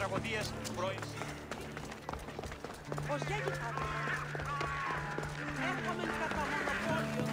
τραγωδίες πρώην Ο Ζέγης Έρχομαι κατά μονοπόλιο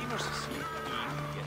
Είμαι ο Σισί, η ίδια.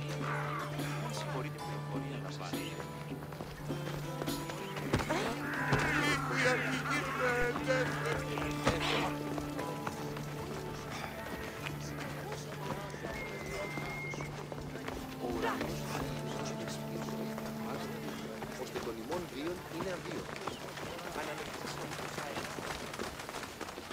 Συγχωρείτε με εφορία να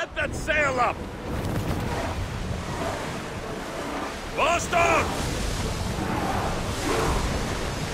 Get that sail up! Boston!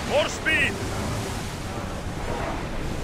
More speed!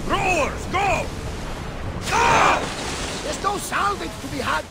Rowers, go! Go! There's no salvage to be had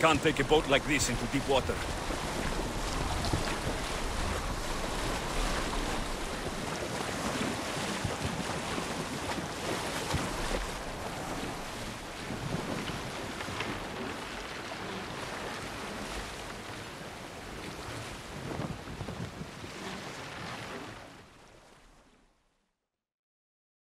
can't take a boat like this into deep water.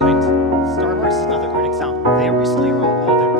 Starbucks is another great example. They recently rolled out their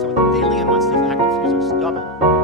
some of the daily and monthly active users double.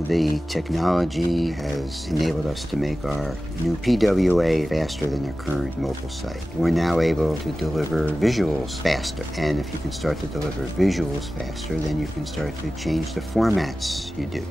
The technology has enabled us to make our new PWA faster than their current mobile site. We're now able to deliver visuals faster. And if you can start to deliver visuals faster, then you can start to change the formats you do.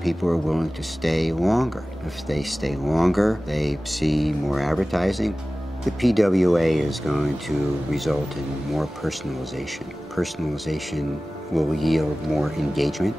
People are willing to stay longer. If they stay longer, they see more advertising. The PWA is going to result in more personalization. Personalization will yield more engagement.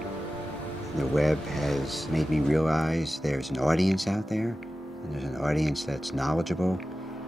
The web has made me realize there's an audience out there, and there's an audience that's knowledgeable,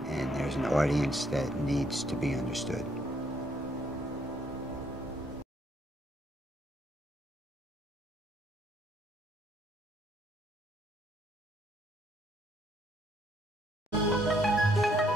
and there's an audience that needs to be understood.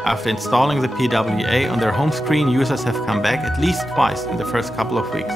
After installing the PWA on their home screen, users have come back at least twice in the first couple of weeks.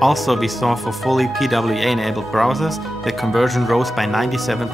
Also, we saw for fully PWA-enabled browsers that conversion rose by 97%.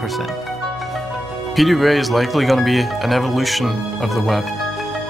PWA is likely going to be an evolution of the web.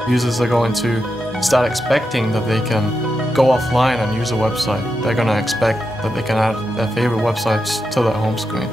Users are going to start expecting that they can go offline and use a website. They're going to expect that they can add their favorite websites to their home screen.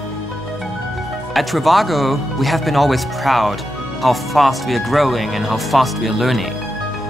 At Trivago, we have been always proud how fast we are growing and how fast we are learning.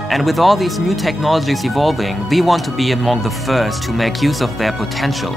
And with all these new technologies evolving, we want to be among the first to make use of their potential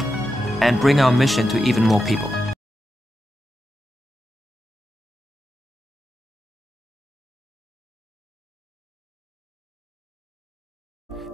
and bring our mission to even more people.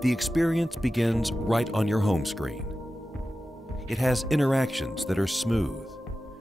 The experience begins right on your home screen. It has interactions that are smooth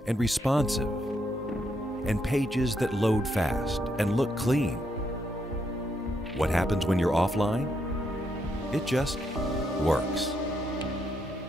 and responsive, and pages that load fast and look clean. What happens when you're offline? It just works.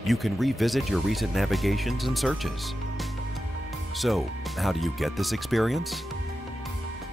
You can revisit your recent navigations and searches. So, how do you get this experience?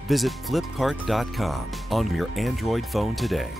Visit flipkart.com on your Android phone today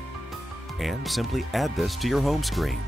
and simply add this to your home screen.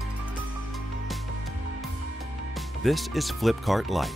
This is Flipkart Lite,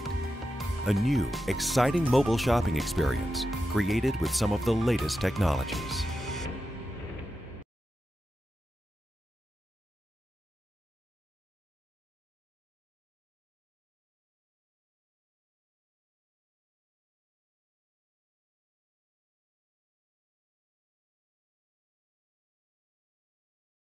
a new, exciting mobile shopping experience created with some of the latest technologies.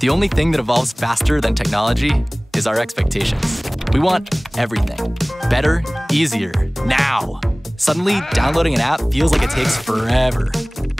The only thing that evolves faster than technology is our expectations. We want everything better, easier, now. Suddenly, downloading an app feels like it takes forever.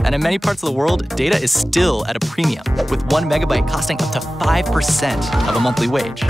And in many parts of the world, data is still at a premium, with one megabyte costing up to 5% of a monthly wage.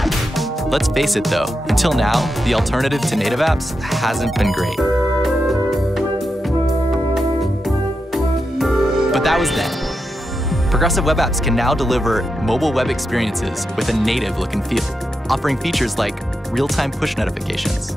Let's face it though, until now, the alternative to native apps hasn't been great. That was then. Progressive Web Apps can now deliver mobile web experiences with a native look and feel, offering features like real-time push notifications,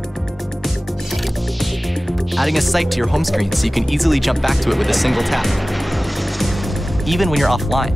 adding a site to your home screen so you can easily jump back to it with a single tap, even when you're offline.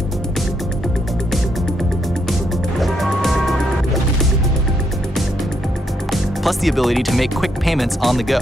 Plus the ability to make quick payments on the go.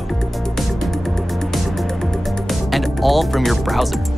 And all from your browser.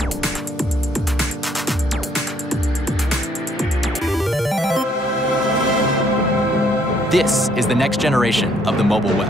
This is the next generation of the mobile web.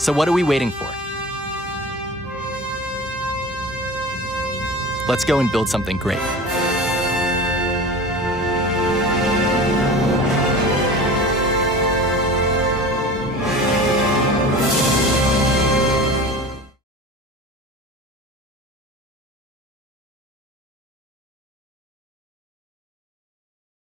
So what are we waiting for? Let's go and build something great.